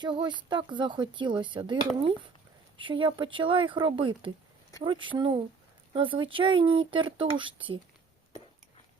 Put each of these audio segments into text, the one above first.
Чогось так захотілося дирунів, що я почала їх робити вручну, на звичайній тертушці.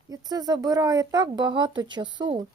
І це забирає так багато часу.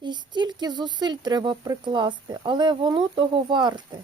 І стільки зусиль треба прикласти, але воно того варте.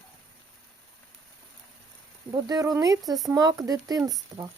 Бо дируни це смак дитинства.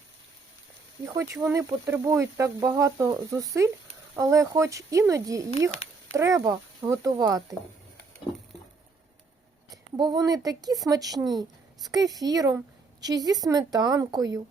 І хоч вони потребують так багато зусиль, але хоч іноді їх треба готувати. Бо вони такі смачні з кефіром чи зі сметанкою.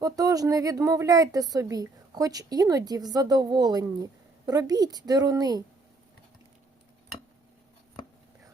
Отож не відмовляйте собі, хоч іноді в задоволенні. Робіть деруни.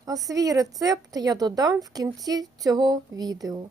А свій рецепт я додам в кінці цього відео.